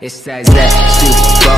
It's that Super